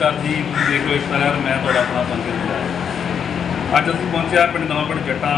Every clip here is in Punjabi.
ਦੇਖ ਲਓ ਇੱਕ ਤਰ੍ਹਾਂ ਮੈਂ ਤੁਹਾਡਾ ਆਪਣਾ ਪੰਕਜ ਬੁਲਾਇਆ ਅੱਜ ਅਸੀਂ ਪਹੁੰਚਿਆ ਪਿੰਡ ਨਵਾਂਪਿੰਡ ਜੱਟਾਂ,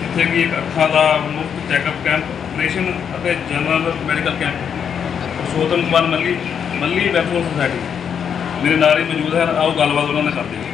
ਜਿੱਥੇ ਕਿ ਇੱਕ ਅੱਖਾਂ ਦਾ ਮੁਫਤ ਚੈੱਕਅਪ ਕੈਂਪ ਆਪਰੇਸ਼ਨ ਅਤੇ general medical camp Sotan Kumar Malli Malli welfare society. ਮੇਰੇ ਨਾਲ ਹੀ ਮੌਜੂਦ ਹਨ, ਆਓ ਗੱਲਬਾਤ ਉਹਨਾਂ ਨਾਲ ਕਰਦੇ ਹਾਂ।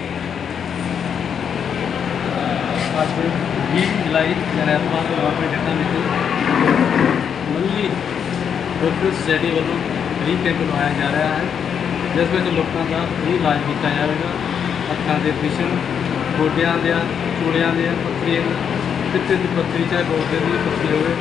ਅੱਜ 20 ਜੁਲਾਈ ਜਨੈਤਵਾਰ ਤੋਂ ਆਪਣੇ ਜੱਟਾਂ ਵਿੱਚ ਮੱਲੀ ਡਾਕਟਰ ਸੋਸਾਇਟੀ ਵੱਲੋਂ ਫ੍ਰੀ ਕੈਂਪ ਲਗਾਇਆ ਜਾ ਰਿਹਾ ਹੈ। ਜਿਸ ਵਿੱਚ ਲੋਕਾਂ ਦਾ ਫ੍ਰੀ ਇਲਾਜ ਕੀਤਾ ਜਾਵੇਗਾ। ਅੱਖਾਂ ਦੇ ਆਪਰੇਸ਼ਨ ਗੋਡਿਆਂ ਦੇ ਚੂੜਿਆਂ ਦੇ ਪੱਥਰੀਆਂ ਪਿੱਤੇ ਦੀ ਪੱਥਰੀ ਚਾਹੇ ਗੋਡੇ ਦੀ ਪੱਥਰੀ ਹੋਵੇ,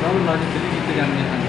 ਸਭ ਇਲਾਜ ਫ੍ਰੀ ਕੀਤੇ ਜਾਂਦੇ ਹਨ।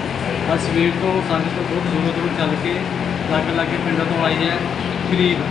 ਅੱਜ ਸਵੇਰ ਤੋਂ ਸੰਗਤ ਬਹੁਤ ਦੂਰੋਂ ਦੂਰ ਚੱਲ ਕੇ ਲਾਗੇ ਲਾਗੇ ਪਿੰਡਾਂ ਤੋਂ ਆਈ ਹੈ। ਕਰੀਬ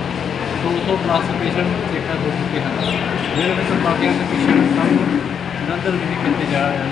200 ਪਲੱਸ ਪੇਸ਼ੈਂਟ ਚੈੱਕਅਪ ਹੋ ਚੁੱਕੇ ਹਨ। ਜਿਹਨਾਂ ਵਿੱਚ ਬਾਕੀਆਂ ਦੇ ਪੇਸ਼ੈਂਟ ਸਭ ਨੰਦਰ ਵੀ ਕੀਤੇ ਜਾ ਰਹੇ ਹਨ।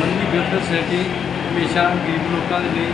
ਮੰਨੀ ਬਿਲਡਰ ਸੋਸਾਇਟੀ ਹਮੇਸ਼ਾ ਗਰੀਬ ਲੋਕਾਂ ਦੇ ਲਈ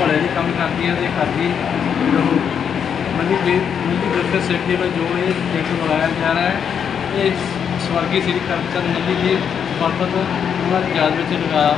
ਭਲੇ ਦੀ ਕੰਮ ਕਰਦੀ ਹੈ ਤੇ ਖਾਦੀ ਰਹੂ ਮੰਨੀ ਬਿ ਮੰਨੀ ਬਿਲਡਰ ਸੋਸਾਇਟੀ ਵੱਲੋਂ ਜੋ ਇਹ ਕੈਂਪ ਬਣਾਇਆ ਜਾ ਰਿਹਾ ਹੈ। ਇਹ ਸਵਰਗੀ ਸ੍ਰੀ ਕਰਮਚੰਦ ਮੰਨੀ ਦੀ ਪਰਬਤ ਉਹਨਾਂ ਦੀ ਯਾਦ ਵਿੱਚ ਲਗਾਇਆ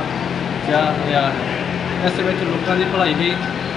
ਜਾ ਰਿਹਾ ਹੈ। ਇਸ ਵਿੱਚ ਲੋਕਾਂ ਦੀ ਭਲਾਈ ਲਈ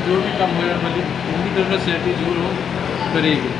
ਜੋ ਵੀ ਕੰਮ ਹੋਇਆ, ਮੰਨੀ ਮੰਨੀ ਬਿਲਡਰ ਸੋਸਾਇਟੀ ਜ਼ਰੂਰ ਕਰੇਗੀ।